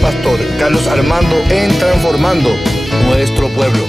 pastor Carlos Armando en Transformando Nuestro Pueblo.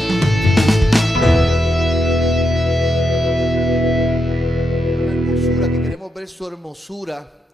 que queremos ver su hermosura.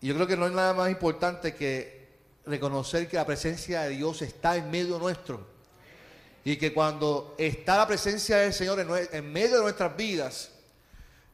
Y yo creo que no hay nada más importante que reconocer que la presencia de Dios está en medio nuestro. Y que cuando está la presencia del Señor en, medio de nuestras vidas,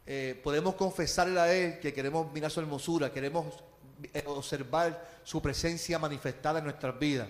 eh, podemos confesarle a Él que queremos mirar su hermosura, queremos observar su presencia manifestada en nuestras vidas.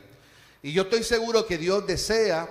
Y yo estoy seguro que Dios desea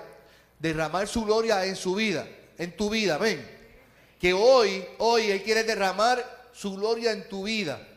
derramar su gloria en su vida, en tu vida, amén. Que hoy, hoy Él quiere derramar su gloria en tu vida.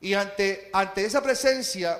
Y ante, ante esa presencia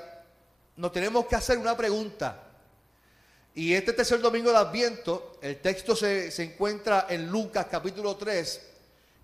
nos tenemos que hacer una pregunta. Y este tercer domingo de Adviento, el texto se, se encuentra en Lucas capítulo 3,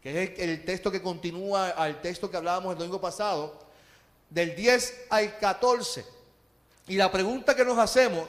que es el texto que continúa al texto que hablábamos el domingo pasado, del 10 al 14. Y la pregunta que nos hacemos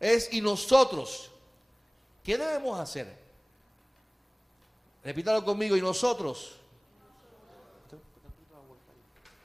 es, ¿y nosotros? ¿Qué debemos hacer? Repítalo conmigo, ¿y nosotros?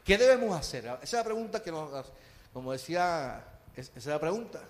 ¿Qué debemos hacer? Esa es la pregunta que nos, como decía, es- esa es la pregunta.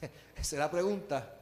Esa es la pregunta.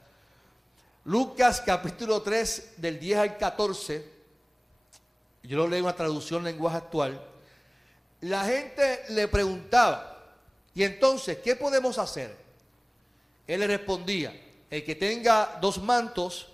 Lucas capítulo 3 del 10 al 14, yo lo leo en una traducción lenguaje actual, la gente le preguntaba, y entonces, ¿qué podemos hacer? Él le respondía, el que tenga dos mantos,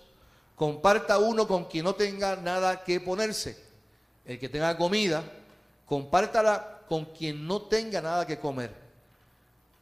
comparta uno con quien no tenga nada que ponerse. El que tenga comida, compártala con quien no tenga nada que comer.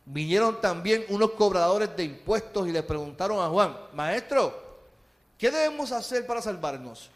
Vinieron también unos cobradores de impuestos y le preguntaron a Juan, maestro, ¿qué debemos hacer para salvarnos?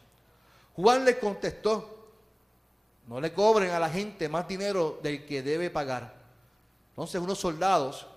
Juan les contestó, no le cobren a la gente más dinero del que debe pagar. Entonces unos soldados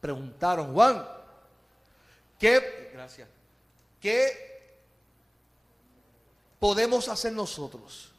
preguntaron, Juan, ¿qué, gracias, qué podemos hacer nosotros?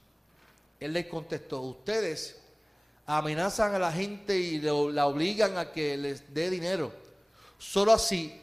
Él les contestó, ustedes amenazan a la gente y la obligan a que les dé dinero. Solo así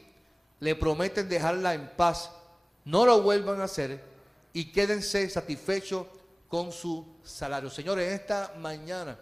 le prometen dejarla en paz. No lo vuelvan a hacer y quédense satisfechos con su salario. Señores, esta mañana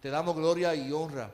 te damos gloria y honra.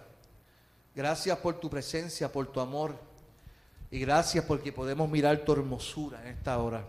Gracias por tu presencia, por tu amor. Y gracias porque podemos mirar tu hermosura en esta hora.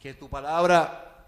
Que tu palabra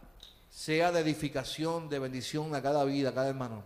sea de edificación, de bendición a cada vida, a cada hermano.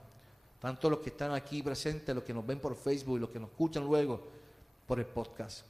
Tanto los que están aquí presentes, los que nos ven por Facebook y los que nos escuchan luego por el podcast.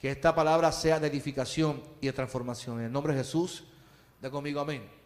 Que esta palabra sea de edificación y de transformación. En el nombre de Jesús, de conmigo amén.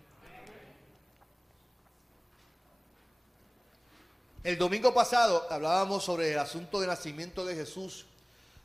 El domingo pasado hablábamos sobre el asunto del nacimiento de Jesús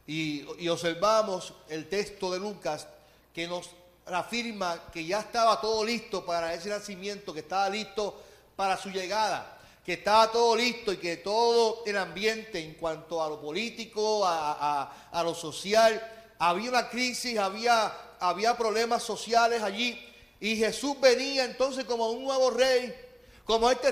y, y observamos el texto de Lucas que nos afirma que ya estaba todo listo para ese nacimiento, que estaba listo para su llegada, que estaba todo listo y que todo el ambiente en cuanto a lo político, a, lo social, había una crisis, había problemas sociales allí y Jesús venía entonces como un nuevo rey, como este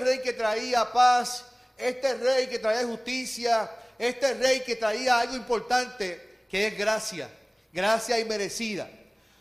rey que traía paz, este rey que traía justicia, este rey que traía algo importante, que es gracia, gracia inmerecida.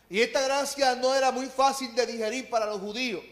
Y esta gracia no era muy fácil de digerir para los judíos,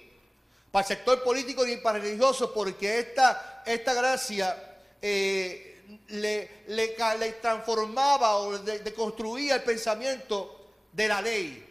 para el sector político ni para el religioso, porque esta, esta gracia eh, le, le le transformaba o de- deconstruía el pensamiento de la ley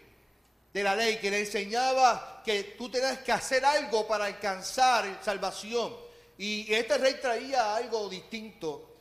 de la ley que le enseñaba que tú tenías que hacer algo para alcanzar salvación. Y este rey traía algo distinto.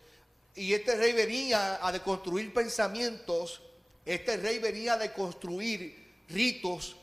Y este rey venía a deconstruir pensamientos. Este rey venía a deconstruir ritos.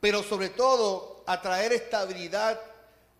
Pero sobre todo a traer estabilidad.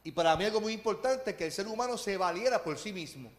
Y para mí algo muy importante, que el ser humano se valiera por sí mismo.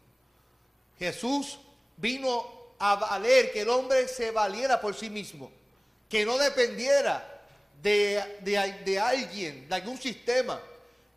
Jesús vino a valer que el hombre se valiera por sí mismo, que no dependiera de, de- de alguien, de algún sistema,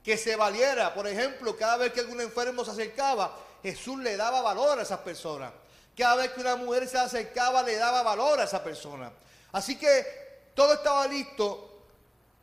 que se valiera. Por ejemplo, cada vez que algún enfermo se acercaba, Jesús le daba valor a esas personas. Cada vez que una mujer se acercaba, le daba valor a esa persona. Así que todo estaba listo,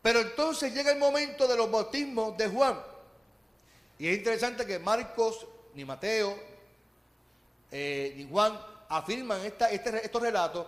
pero entonces llega el momento de los bautismos de Juan. Y es interesante que Marcos, ni Mateo, eh, ni Juan afirman esta- este- estos relatos.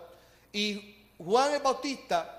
Y Juan el Bautista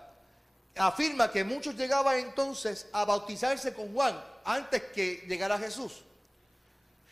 afirma que muchos llegaban entonces a bautizarse con Juan antes que llegara Jesús.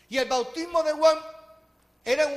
Y el bautismo de Juan era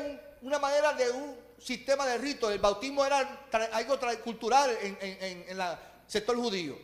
una manera de un sistema de rito. El bautismo era algo cultural en, el sector judío.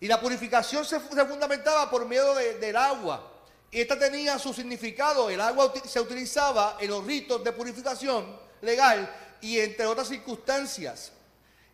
Y la purificación se, fundamentaba por medio del agua. Y esta tenía su significado. El agua se utilizaba en los ritos de purificación legal y entre otras circunstancias.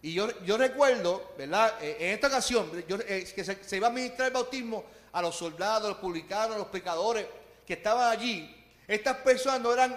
Y yo, yo recuerdo, ¿verdad? Eh, en esta ocasión, eh, que se, iba a administrar el bautismo a los soldados, a los publicanos, a los pecadores que estaban allí. Estas personas no eran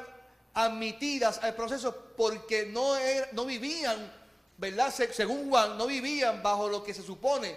admitidas al proceso porque no, no vivían, ¿verdad? según Juan, no vivían bajo lo que se supone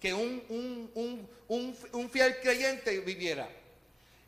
que un, un fiel creyente viviera.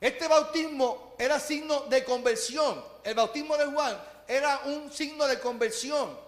Este bautismo era signo de conversión. El bautismo de Juan era un signo de conversión.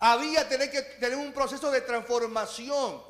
Había tener que tener un proceso de transformación.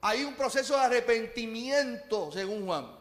Hay un proceso de arrepentimiento, según Juan.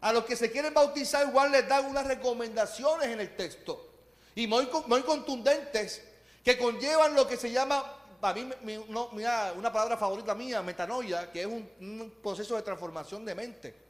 A los que se quieren bautizar, Juan les da unas recomendaciones en el texto. Y muy, muy contundentes, que conllevan lo que se llama, para mí, una palabra favorita mía, metanoia, que es un proceso de transformación de mente.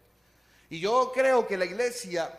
Y yo creo que la iglesia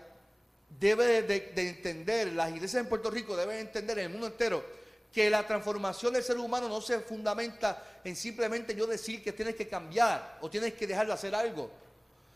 debe de, entender, las iglesias en Puerto Rico deben entender en el mundo entero, que la transformación del ser humano no se fundamenta en simplemente yo decir que tienes que cambiar o tienes que dejar de hacer algo.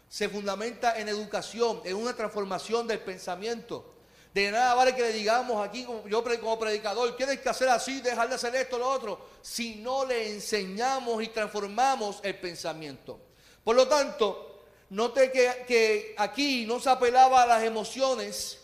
Se fundamenta en educación, en una transformación del pensamiento. De nada vale que le digamos aquí, yo como predicador, tienes que hacer así, dejar de hacer esto, lo otro, si no le enseñamos y transformamos el pensamiento. Por lo tanto, Note que, aquí no se apelaba a las emociones,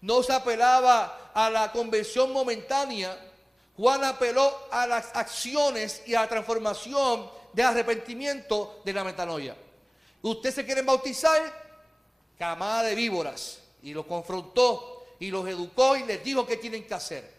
no se apelaba a la convención momentánea. Juan apeló a las acciones y a la transformación de arrepentimiento de la metanoia. Usted se quiere bautizar, camada de víboras, y los confrontó y los educó y les dijo qué tienen que hacer.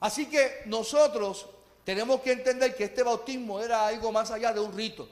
Así que nosotros tenemos que entender que este bautismo era algo más allá de un rito.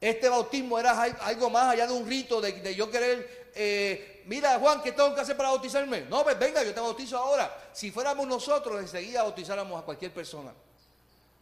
Este bautismo era algo más allá de un rito de, yo querer, eh, mira Juan, ¿qué tengo que hacer para bautizarme? No, pues venga, yo te bautizo ahora. Si fuéramos nosotros, enseguida bautizáramos a cualquier persona.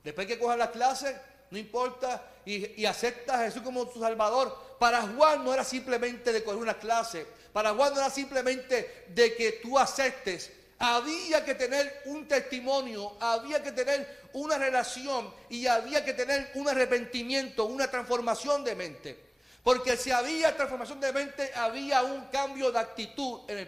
Después que cojas las clases, no importa, y, y aceptas a Jesús como tu Salvador. Para Juan no era simplemente de coger una clase, para Juan no era simplemente de que tú aceptes había que tener un testimonio, había que tener una relación y había que tener un arrepentimiento, una transformación de mente. Porque si había transformación de mente, había un cambio de actitud en el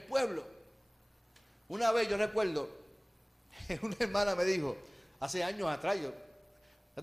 pueblo. Una vez yo recuerdo, una hermana me dijo, hace años atrás, yo,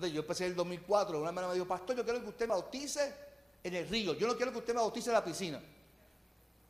yo empecé en el 2004, una hermana me dijo, pastor, yo quiero que usted me bautice en el río, yo no quiero que usted me bautice en la piscina.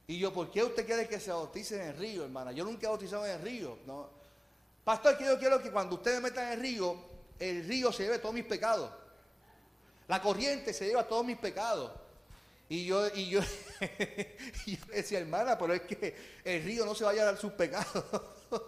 Y yo, ¿por qué usted quiere que se bautice en el río, hermana? Yo nunca he bautizado en el río. Pastor, yo quiero que cuando usted me meta en el río, el río se lleve todos mis pecados. La corriente se lleva todos mis pecados. Y yo, y yo, decía, hermana, pero es que el río no se va a llevar sus pecados.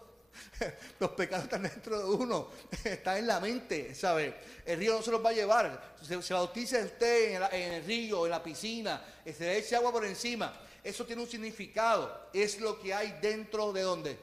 Los pecados están dentro de uno, están en la mente, ¿sabe? El río no se los va a llevar. Se, se bautice usted en, en, el río, en la piscina, se le eche agua por encima eso tiene un significado. Es lo que hay dentro de dónde?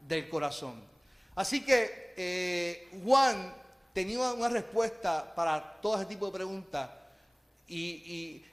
Del corazón. Así que eh, Juan tenía una respuesta para todo ese tipo de preguntas y,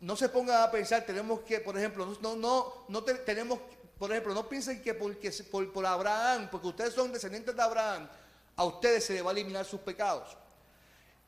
no se pongan a pensar, tenemos que, por ejemplo, no, no, no tenemos, por ejemplo, no piensen que porque, por, por Abraham, porque ustedes son descendientes de Abraham, a ustedes se les va a eliminar sus pecados.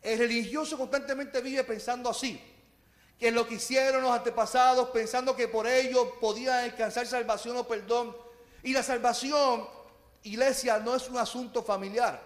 El religioso constantemente vive pensando así que lo que hicieron los antepasados pensando que por ello podían alcanzar salvación o perdón. Y la salvación, iglesia, no es un asunto familiar.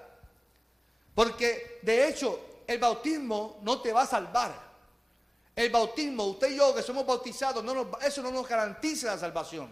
Porque de hecho el bautismo no te va a salvar. El bautismo, usted y yo que somos bautizados, eso no nos garantiza la salvación.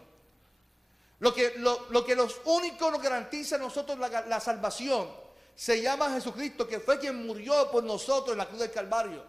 Lo que, lo, que los únicos nos garantiza a nosotros la, salvación se llama Jesucristo, que fue quien murió por nosotros en la cruz del Calvario.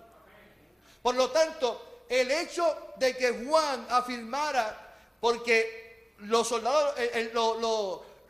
Por lo tanto, el hecho de que Juan afirmara, porque los soldados,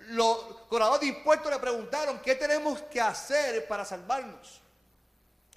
los cobradores de impuestos le preguntaron, ¿qué tenemos que hacer para salvarnos?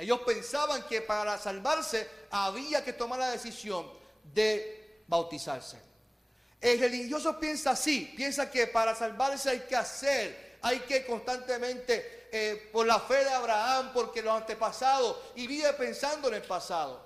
Ellos pensaban que para salvarse había que tomar la decisión de bautizarse. El religioso piensa así, piensa que para salvarse hay que hacer, hay que constantemente, eh, por la fe de Abraham, porque los antepasados, y vive pensando en el pasado.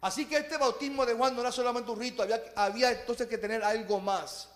Así que este bautismo de Juan no era solamente un rito, había, había entonces que tener algo más.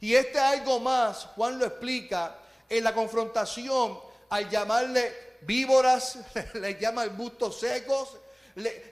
Y este algo más, Juan lo explica en la confrontación al llamarle víboras, le llama bustos secos.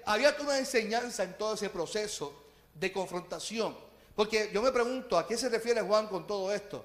Había una enseñanza en todo ese proceso de confrontación. Porque yo me pregunto, ¿a qué se refiere Juan con todo esto?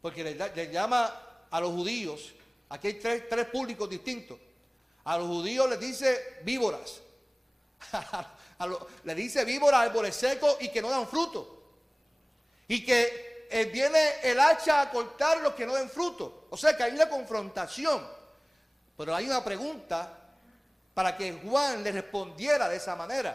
Porque le, llama a los judíos, aquí hay tres, tres públicos distintos. A los judíos les dice víboras. le dice víboras, árboles secos y que no dan fruto. Y que eh, viene el hacha a cortar los que no den fruto. O sea que hay una confrontación. Pero hay una pregunta para que Juan le respondiera de esa manera.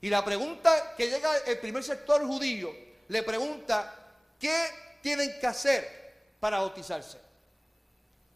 Y la pregunta que llega el primer sector judío, le pregunta, ¿qué tienen que hacer para bautizarse?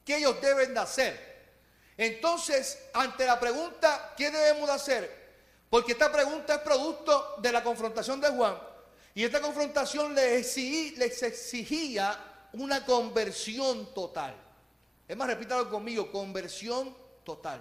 ¿Qué ellos deben de hacer? Entonces, ante la pregunta, ¿qué debemos de hacer? Porque esta pregunta es producto de la confrontación de Juan. Y esta confrontación les exigía, una conversión total. Es más, repítalo conmigo, conversión total.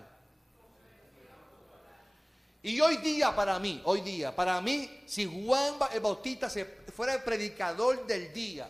Y hoy día para mí, hoy día, para mí, si Juan el Bautista fuera el predicador del día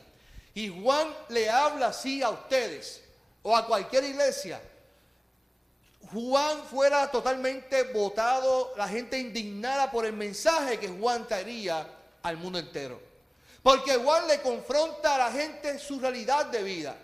y Juan le habla así a ustedes o a cualquier iglesia, Juan fuera totalmente votado, la gente indignada por el mensaje que Juan traería al mundo entero. Porque Juan le confronta a la gente su realidad de vida.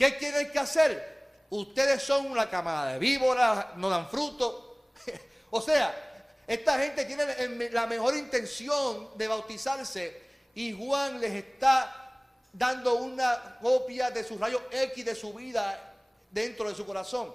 ¿Qué tienen que hacer? Ustedes son una camada de víboras, no dan fruto. O sea, esta gente tiene la mejor intención de bautizarse y Juan les está dando una copia de su rayo X de su vida dentro de su corazón.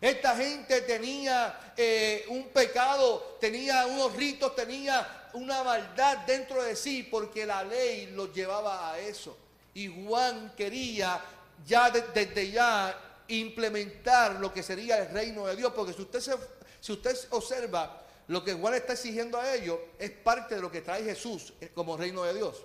Esta gente tenía eh, un pecado, tenía unos ritos, tenía una maldad dentro de sí porque la ley los llevaba a eso. Y Juan quería ya desde ya implementar lo que sería el reino de Dios, porque si usted se si usted observa, lo que Juan está exigiendo a ellos es parte de lo que trae Jesús como reino de Dios.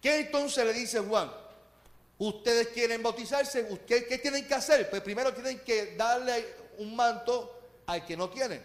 ¿Qué entonces le dice Juan? Ustedes quieren bautizarse, ¿qué, qué tienen que hacer? Pues primero tienen que darle un manto al que no tiene.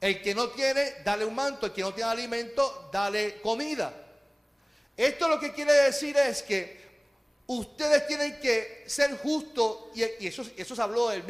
El que no tiene, dale un manto. El que no tiene alimento, dale comida. Esto lo que quiere decir es que ustedes tienen que ser justos, y, eso, eso se habló el,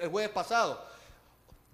el jueves pasado,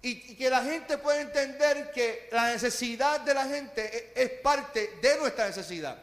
y, que la gente pueda entender que la necesidad de la gente es, parte de nuestra necesidad.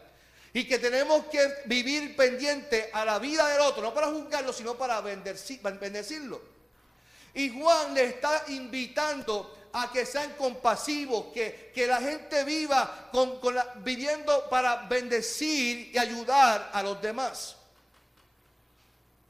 Y que tenemos que vivir pendiente a la vida del otro, no para juzgarlo, sino para bendecirlo. Y Juan le está invitando a que sean compasivos, que, que la gente viva con, viviendo para bendecir y ayudar a los demás.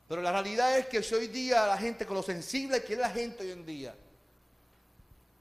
Pero la realidad es que hoy día la gente, con lo sensible que es la gente hoy en día,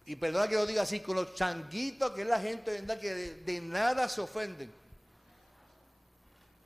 y perdona que lo diga así, con los changuitos que es la gente hoy en día que de, nada se ofenden.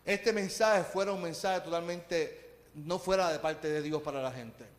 Este mensaje fuera un mensaje totalmente no fuera de parte de Dios para la gente.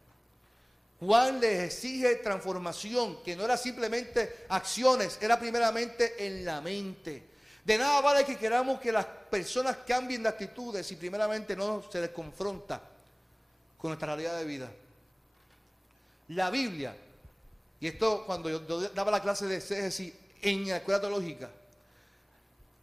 Juan les exige transformación, que no era simplemente acciones, era primeramente en la mente. De nada vale que queramos que las personas cambien de actitudes si primeramente no se les confronta con nuestra realidad de vida. La Biblia, y esto cuando yo, daba la clase de exégesis en la escuela teológica,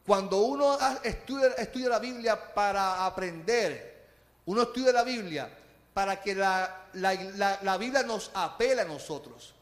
cuando uno estudia, estudia la Biblia para aprender, uno estudia la Biblia para que la, la, Biblia nos apele a nosotros.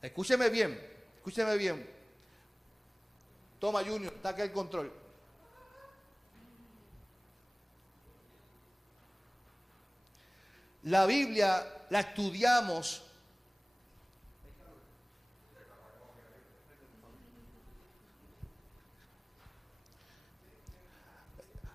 Escúcheme bien, escúcheme bien. Toma, Junior, aquí el control. La Biblia la estudiamos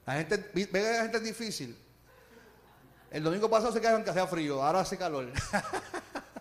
La gente, ve la gente es difícil. El domingo pasado se quedaron que hacía frío, ahora hace calor.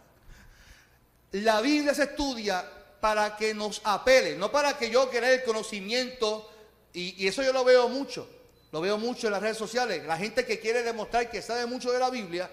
la Biblia se estudia para que nos apele, no para que yo quiera el conocimiento, y, eso yo lo veo mucho, lo veo mucho en las redes sociales, la gente que quiere demostrar que sabe mucho de la Biblia,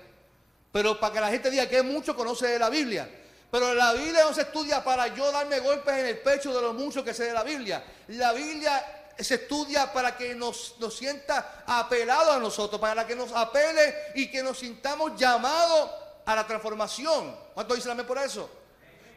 pero para que la gente diga que mucho conoce de la Biblia. Pero la Biblia no se estudia para yo darme golpes en el pecho de lo mucho que sé de la Biblia. La Biblia se estudia para que nos, nos sienta apelado a nosotros, para que nos apele y que nos sintamos llamados a la transformación. ¿Cuánto dicen amén por eso?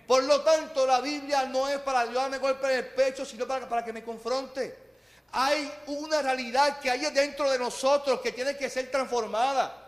Por lo tanto, la Biblia no es para darme golpe en el pecho, sino para, para que me confronte. Hay una realidad que hay dentro de nosotros que tiene que ser transformada.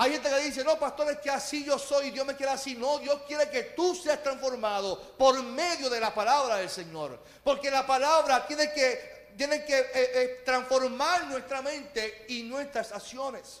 Hay gente que dice, no, pastor, es que así yo soy, Dios me quiere así. No, Dios quiere que tú seas transformado por medio de la palabra del Señor. Porque la palabra tiene que, tiene que eh, eh, transformar nuestra mente y nuestras acciones.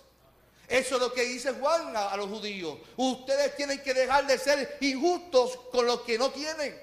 Eso es lo que dice Juan a, a, los judíos. Ustedes tienen que dejar de ser injustos con lo que no tienen.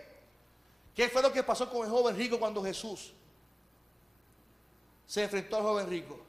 ¿Qué fue lo que pasó con el joven rico cuando Jesús se enfrentó al joven rico?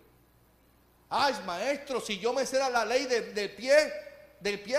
Ay, maestro, si yo me sé la ley del pie, del pie,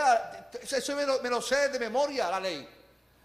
eso me lo, sé de memoria, la ley.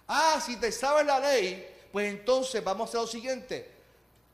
Ah, si te sabes la ley, pues entonces vamos a hacer lo siguiente.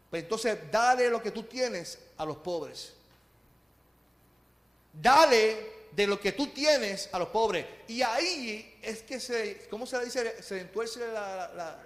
Pues entonces dale lo que tú tienes a los pobres. Dale de lo que tú tienes a los pobres. Y ahí es que se, ¿cómo se le dice? Se entuerce la,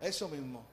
Eso mismo.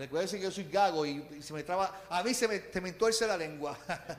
Recuerden que yo soy gago y, y, se me traba, a mí se me, se me entuerce la lengua.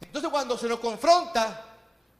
Entonces cuando se nos confronta,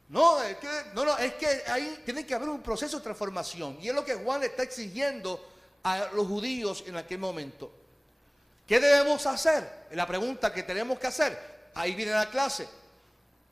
no, es que, no, no, es que ahí tiene que haber un proceso de transformación. Y es lo que Juan está exigiendo a los judíos en aquel momento. ¿Qué debemos hacer? La pregunta que tenemos que hacer. Ahí viene la clase.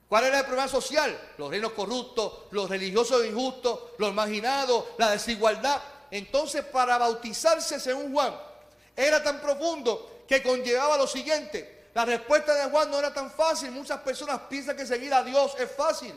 ¿Cuál era el problema social? Los reinos corruptos, los religiosos injustos, los marginados, la desigualdad. Entonces, para bautizarse, según Juan, era tan profundo que conllevaba lo siguiente. La respuesta de Juan no era tan fácil. Muchas personas piensan que seguir a Dios es fácil.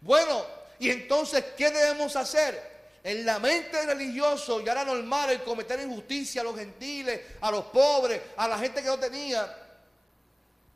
Bueno, y entonces, ¿qué debemos hacer? En la mente religioso ya era normal el cometer injusticia a los gentiles, a los pobres, a la gente que no tenía.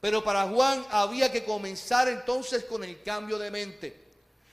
Pero para Juan había que comenzar entonces con el cambio de mente.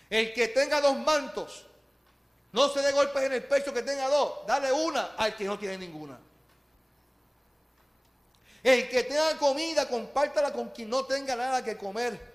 El que tenga dos mantos, no se dé golpes en el pecho que tenga dos, dale una al que no tiene ninguna. El que tenga comida, compártala con quien no tenga nada que comer.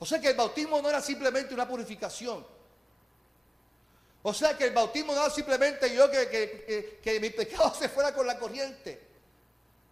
O sea que el bautismo no era simplemente una purificación. O sea que el bautismo no era simplemente yo que, que, que, mi pecado se fuera con la corriente.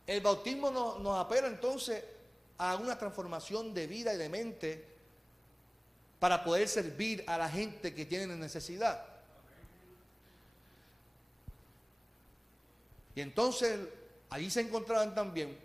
El bautismo nos, apela entonces a una transformación de vida y de mente para poder servir a la gente que tiene necesidad. Y entonces allí se encontraban también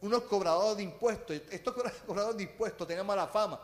unos cobradores de impuestos. Estos cobradores de impuestos tenían mala fama.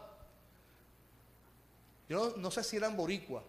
Yo no, sé si eran boricuas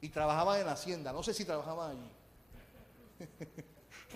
y trabajaban en Hacienda, no sé si trabajaban allí.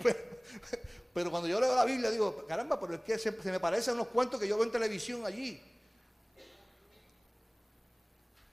pero, cuando yo leo la Biblia digo, caramba, pero es que se, me parecen unos cuentos que yo veo en televisión allí.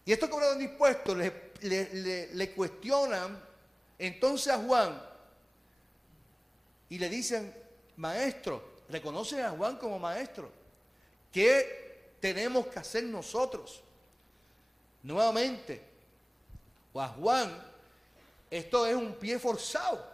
Y estos cobradores de impuestos le, le, cuestionan entonces a Juan y le dicen, maestro, reconocen a Juan como maestro. ¿Qué tenemos que hacer nosotros? Nuevamente, o a Juan, esto es un pie forzado.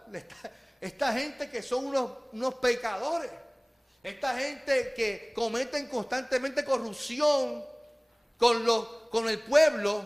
Esta gente que son unos, unos pecadores, esta gente que cometen constantemente corrupción con, con el pueblo,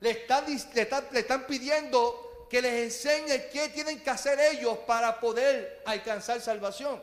le le, le están pidiendo que les enseñe qué tienen que hacer ellos para poder alcanzar salvación.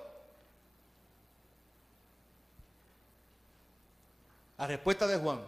La respuesta de Juan.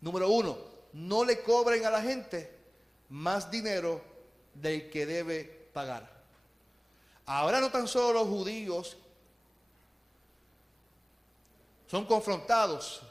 Número uno, no le cobren a la gente más dinero del que debe pagar. Ahora no tan solo los judíos son confrontados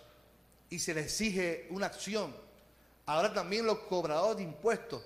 y se les exige una acción. Ahora también los cobradores de impuestos,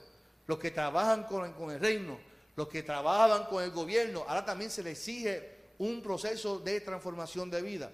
los que trabajan con, el reino, los que trabajan con el gobierno, ahora también se les exige un proceso de transformación de vida.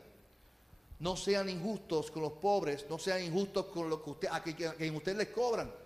No sean injustos con los pobres, no sean injustos con lo que usted, a quien ustedes les cobran.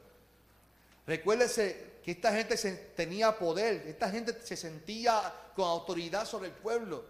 Recuérdese que esta gente tenía poder, esta gente se sentía con autoridad sobre el pueblo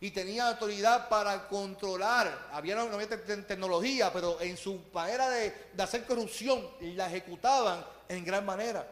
y tenía autoridad para controlar. Había, no había tecnología, pero en su manera de, hacer corrupción la ejecutaban en gran manera.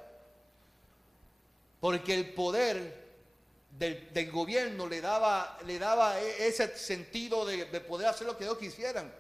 Porque el poder del, gobierno le daba, le daba e, ese sentido de, de, poder hacer lo que ellos quisieran.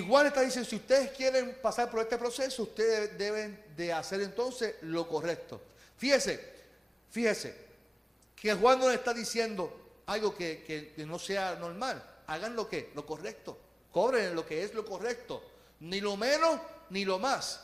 Juan está diciendo, si ustedes quieren pasar por este proceso, ustedes deben de hacer entonces lo correcto. Fíjese, fíjese, que Juan no le está diciendo algo que, que- que no sea normal. Hagan lo que, lo correcto. Cobren lo que es lo correcto. Ni lo menos ni lo más.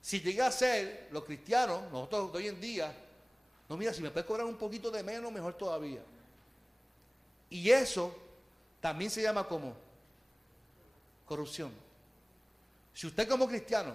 Si llega a ser los cristianos, nosotros de hoy en día, no mira, si me puedes cobrar un poquito de menos, mejor todavía. Y eso también se llama como corrupción. Si usted como cristiano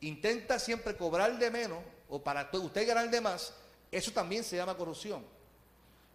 intenta siempre cobrar de menos o para usted ganar de más, eso también se llama corrupción.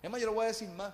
Es más, yo le voy a decir más.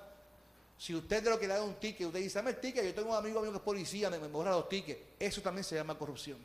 Si usted de lo que le da un ticket, usted dice, dame el ticket, yo tengo un amigo mío que es policía, me, me borra los tickets, eso también se llama corrupción.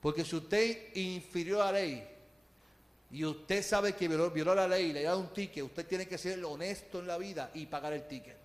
Porque si usted infirió la ley y usted sabe que violó, violó la ley y le da un ticket, usted tiene que ser honesto en la vida y pagar el ticket.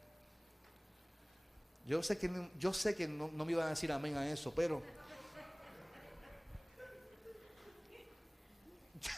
Yo sé que, yo sé que no, no me iban a decir amén a eso, pero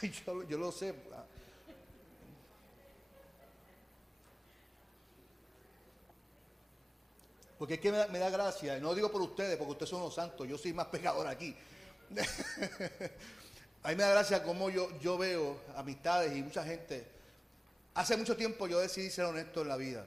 yo, yo lo sé. Porque es que me da, me da gracia, y no digo por ustedes, porque ustedes son los santos, yo soy más pecador aquí. A mí me da gracia como yo, yo veo amistades y mucha gente. Hace mucho tiempo yo decidí ser honesto en la vida.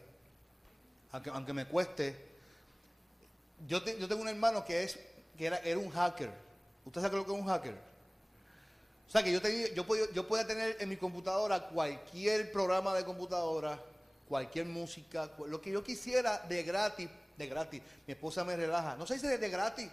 Aunque, aunque me cueste. Yo, yo tengo un hermano que, es, que era, era un hacker. ¿Usted sabe lo que es un hacker? O sea que yo, tenía, yo, podía, yo podía tener en mi computadora cualquier programa de computadora, cualquier música, lo que yo quisiera de gratis, de gratis. Mi esposa me relaja. No se dice de gratis,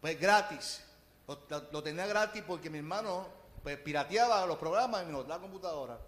pues gratis. Lo tenía gratis porque mi hermano pues, pirateaba los programas en la computadora.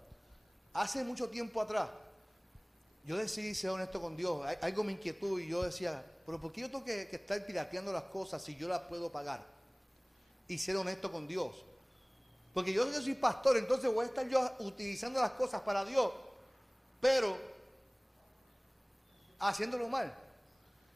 Hace mucho tiempo atrás, yo decidí ser honesto con Dios. Algo me inquietud y yo decía, pero ¿por qué yo tengo que, estar pirateando las cosas si yo las puedo pagar? Y ser honesto con Dios. Porque yo, soy pastor, entonces voy a estar yo utilizando las cosas para Dios, pero haciéndolo mal.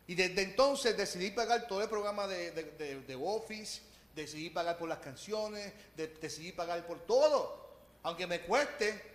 Y desde entonces decidí pagar todo el programa de, de, de- Office, decidí pagar por las canciones, de- decidí pagar por todo. Aunque me cueste,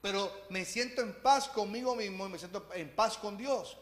pero me siento en paz conmigo mismo y me siento en paz con Dios.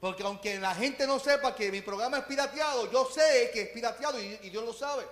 Porque aunque la gente no sepa que mi programa es pirateado, yo sé que es pirateado y, Dios lo sabe.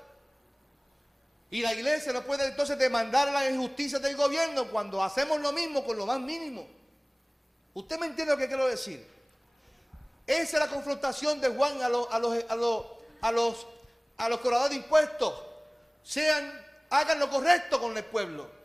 Y la iglesia no puede entonces demandar la injusticia del gobierno cuando hacemos lo mismo con lo más mínimo. ¿Usted me entiende lo que quiero decir? Esa es la confrontación de Juan a los, a los, a los, a los, a los cobradores de impuestos. Sean, hagan lo correcto con el pueblo.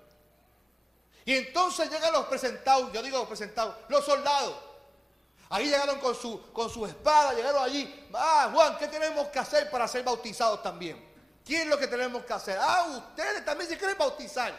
Y entonces llegan los presentados, yo digo los presentados, los soldados. Ahí llegaron con su, con su espada, llegaron allí. Ah, Juan, ¿qué tenemos que hacer para ser bautizados también? ¿Qué es lo que tenemos que hacer? Ah, ustedes también se quieren bautizar.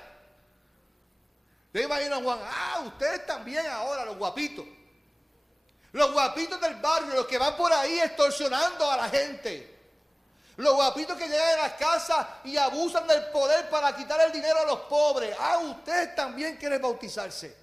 Yo imagino a Juan, ah, ustedes también ahora, los guapitos. Los guapitos del barrio, los que van por ahí extorsionando a la gente. Los guapitos que llegan a las casas y abusan del poder para quitar el dinero a los pobres. Ah, ustedes también quieren bautizarse.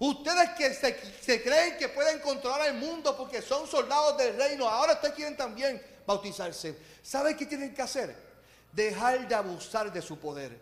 Ustedes que se, se creen que pueden controlar el mundo porque son soldados del reino, ahora ustedes quieren también bautizarse. ¿Saben qué tienen que hacer? Dejar de abusar de su poder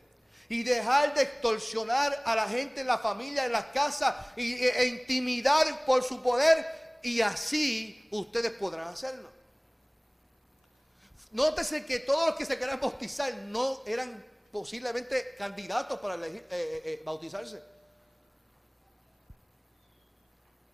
y dejar de extorsionar a la gente en la familia, en las casas e, e intimidar por su poder y así ustedes podrán hacerlo. Nótese que todos los que se querían bautizar no eran posiblemente candidatos para eh, eh, eh, bautizarse.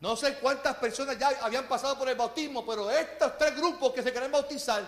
No sé cuántas personas ya habían pasado por el bautismo, pero estos tres grupos que se querían bautizar,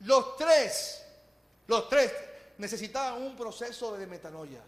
los tres, los tres necesitaban un proceso de metanoia.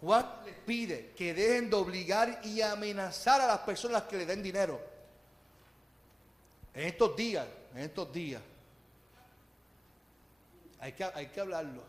Juan les pide que dejen de obligar y amenazar a las personas que le den dinero. En estos días, en estos días, hay que, hay que hablarlo.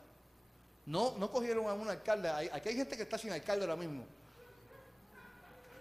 No, no cogieron a un alcalde. Aquí hay gente que está sin alcalde ahora mismo.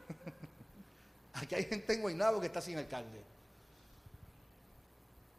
Aquí hay gente en Guaynabo que está sin alcalde.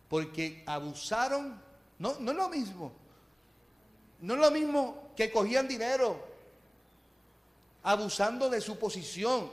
Porque abusaron, no, no es lo mismo. No es lo mismo que cogían dinero abusando de su posición.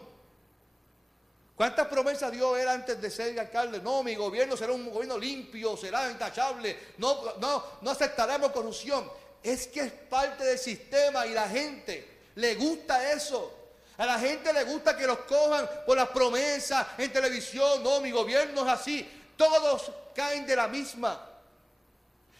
¿Cuántas promesas dio él antes de ser alcalde? No, mi gobierno será un gobierno limpio, será intachable, no, no, no aceptaremos corrupción. Es que es parte del sistema y la gente le gusta eso. A la gente le gusta que los cojan por las promesas en televisión. No, mi gobierno es así. Todos caen de la misma.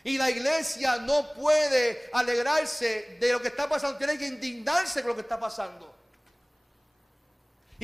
Y la iglesia no puede alegrarse de lo que está pasando, tiene que indignarse con lo que está pasando.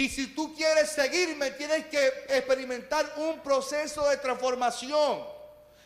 Y si tú quieres seguirme, tienes que experimentar un proceso de transformación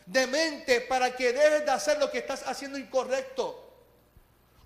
de mente para que dejes de hacer lo que estás haciendo incorrecto.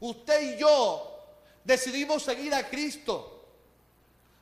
Usted y yo decidimos seguir a Cristo.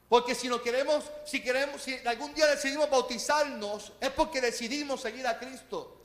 Porque si no queremos, si queremos, si algún día decidimos bautizarnos, es porque decidimos seguir a Cristo.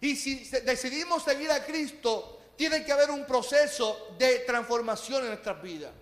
Y si decidimos seguir a Cristo, tiene que haber un proceso de transformación en nuestras vidas.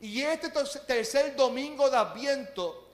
Y este tercer domingo de Adviento,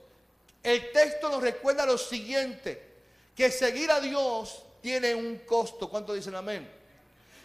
el texto nos recuerda lo siguiente, que seguir a Dios tiene un costo. ¿Cuánto dicen amén?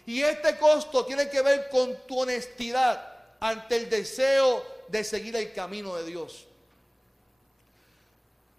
Y este costo tiene que ver con tu honestidad ante el deseo de seguir el camino de Dios.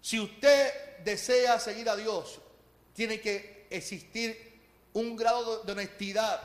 Si usted desea seguir a Dios, tiene que existir un grado de honestidad,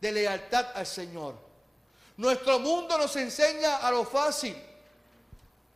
de lealtad al Señor. Nuestro mundo nos enseña a lo fácil.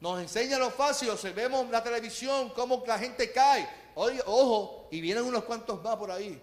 Nos enseña lo fácil. Observemos la televisión, cómo la gente cae. Oye, ojo, y vienen unos cuantos más por ahí.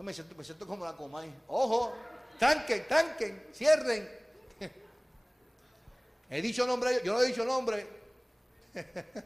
Me siento, me siento como la comay. Ojo, tranquen, tranquen, cierren. He dicho nombre, yo no he dicho nombre.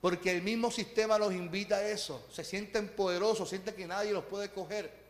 Porque el mismo sistema los invita a eso. Se sienten poderosos, sienten que nadie los puede coger.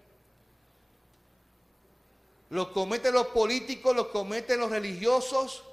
Los cometen los políticos, los cometen los religiosos,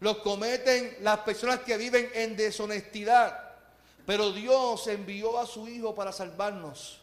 los cometen las personas que viven en deshonestidad. Pero Dios envió a su Hijo para salvarnos.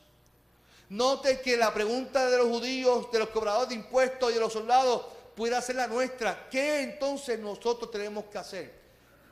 Note que la pregunta de los judíos, de los cobradores de impuestos y de los soldados puede ser la nuestra. ¿Qué entonces nosotros tenemos que hacer?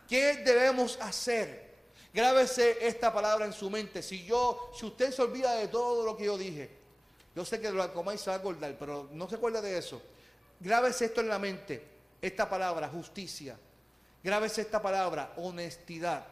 ¿Qué debemos hacer? Grábese esta palabra en su mente. Si yo, si usted se olvida de todo lo que yo dije, yo sé que lo comáis se va a acordar, pero no se acuerda de eso. Grábese esto en la mente, esta palabra, justicia. Grábese esta palabra, honestidad,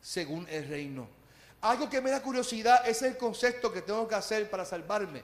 según el reino. Algo que me da curiosidad es el concepto que tengo que hacer para salvarme.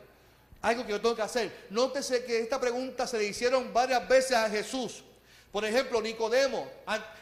Algo que yo tengo que hacer. Nótese que esta pregunta se le hicieron varias veces a Jesús. Por ejemplo, Nicodemo,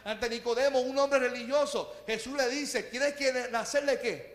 ante Nicodemo, un hombre religioso, Jesús le dice, tienes que nacerle qué?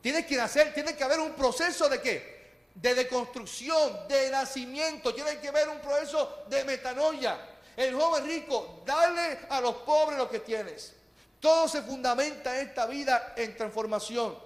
Tienes que nacer, tiene que haber un proceso de qué? De deconstrucción, de nacimiento. Tiene que ver un proceso de metanoia. El joven rico, dale a los pobres lo que tienes. Todo se fundamenta en esta vida en transformación,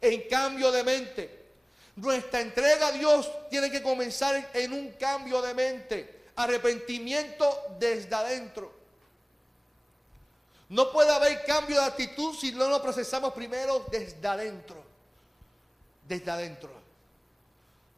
en cambio de mente. Nuestra entrega a Dios tiene que comenzar en un cambio de mente, arrepentimiento desde adentro. No puede haber cambio de actitud si no lo procesamos primero desde adentro. Desde adentro.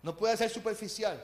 No puede ser superficial.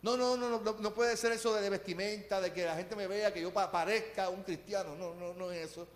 No, no, no, no, no puede ser eso de vestimenta, de que la gente me vea, que yo parezca un cristiano. No, no, no es eso.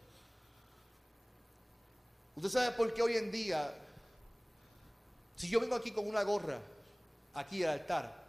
Usted sabe por qué hoy en día, si yo vengo aquí con una gorra, aquí al altar,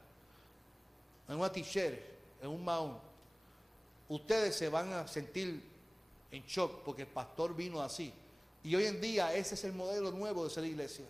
en una t-shirt, en un maón, ustedes se van a sentir en shock porque el pastor vino así. Y hoy en día ese es el modelo nuevo de ser iglesia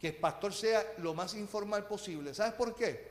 que el pastor sea lo más informal posible. ¿Sabes por qué?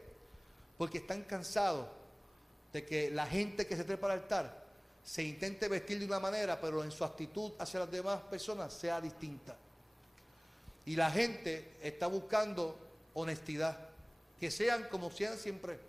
Porque están cansados de que la gente que se trepa al altar se intente vestir de una manera, pero en su actitud hacia las demás personas sea distinta. Y la gente está buscando honestidad, que sean como sean siempre.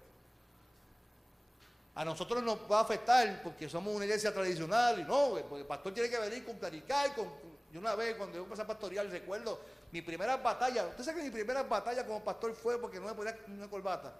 A nosotros nos va a afectar porque somos una iglesia tradicional y no, porque el pastor tiene que venir con claricar. Con, yo una vez cuando yo empecé a pastorear recuerdo mi primera batalla, usted sabe que mi primera batalla como pastor fue porque no me ponía una corbata.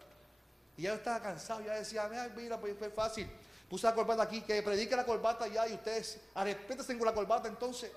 Y ya estaba cansado, ya decía, mira, pues fue fácil. Puse la corbata aquí, que predique la corbata ya y ustedes arrepiéntanse con la corbata entonces.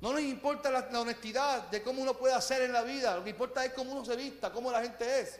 No nos importa la, la, honestidad de cómo uno puede hacer en la vida, lo que importa es cómo uno se vista, cómo la gente es.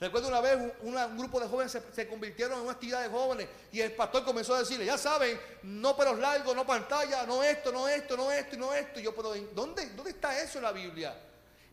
Recuerdo una vez un, grupo de jóvenes se, convirtieron en una actividad de jóvenes y el pastor comenzó a decirle, ya saben, no pelos largos, no pantalla, no esto, no esto, no esto y no esto. Y yo, pero ¿dónde, ¿dónde está eso en la Biblia?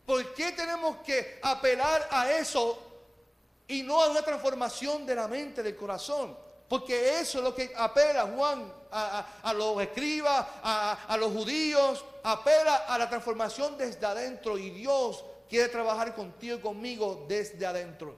¿Por qué tenemos que apelar a eso y no a una transformación de la mente, del corazón? Porque eso es lo que apela Juan a, los escribas, a, a los judíos, apela a la transformación desde adentro y Dios quiere trabajar contigo y conmigo desde adentro.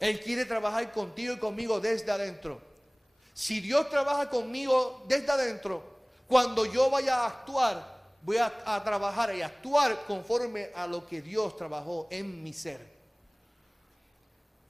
Él quiere trabajar contigo y conmigo desde adentro. Si Dios trabaja conmigo desde adentro, cuando yo vaya a actuar, voy a, trabajar y actuar conforme a lo que Dios trabajó en mi ser.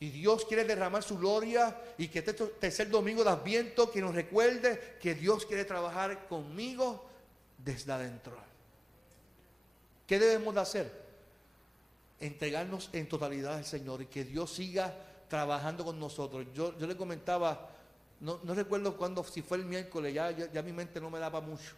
Y Dios quiere derramar su gloria y que este tercer domingo de Adviento que nos recuerde que Dios quiere trabajar conmigo desde adentro. ¿Qué debemos de hacer? Entregarnos en totalidad al Señor y que Dios siga trabajando con nosotros. Yo, yo le comentaba, no, recuerdo cuándo, si fue el miércoles, ya, ya, mi mente no me daba mucho.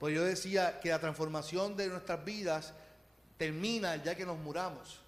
Pues yo decía que la transformación de nuestras vidas termina ya que nos muramos.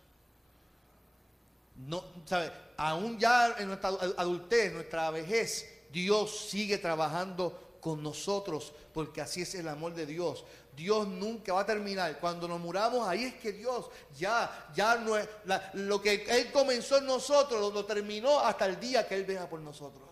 No, ¿sabe? Aún ya en nuestra adultez, nuestra vejez, Dios sigue trabajando con nosotros, porque así es el amor de Dios. Dios nunca va a terminar. Cuando nos muramos, ahí es que Dios ya, ya no es, lo que Él comenzó en nosotros, lo, lo terminó hasta el día que Él venga por nosotros.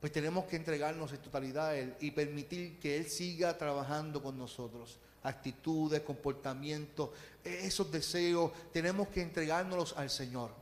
Pues tenemos que entregarnos en totalidad a Él y permitir que Él siga trabajando con nosotros actitudes, comportamientos, esos deseos, tenemos que entregárnoslos al Señor.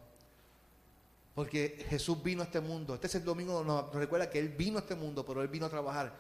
Porque Jesús vino a este mundo. Este es el domingo, nos recuerda que Él vino a este mundo, pero Él vino a trabajar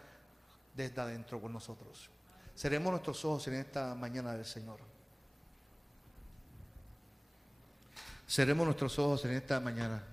desde adentro con nosotros. Seremos nuestros ojos en esta mañana del Señor. Seremos nuestros ojos en esta mañana.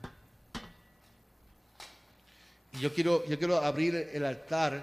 Y yo quiero, yo quiero abrir el altar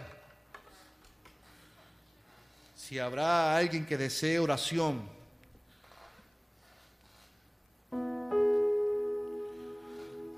si habrá alguien que desee oración,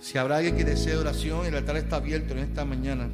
si habrá alguien que desee oración, el altar está abierto en esta mañana.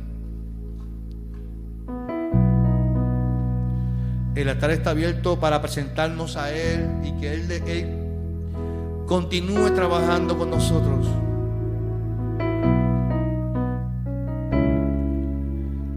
El altar está abierto para presentarnos a Él y que Él, Él continúe trabajando con nosotros.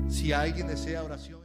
Si alguien desea oración.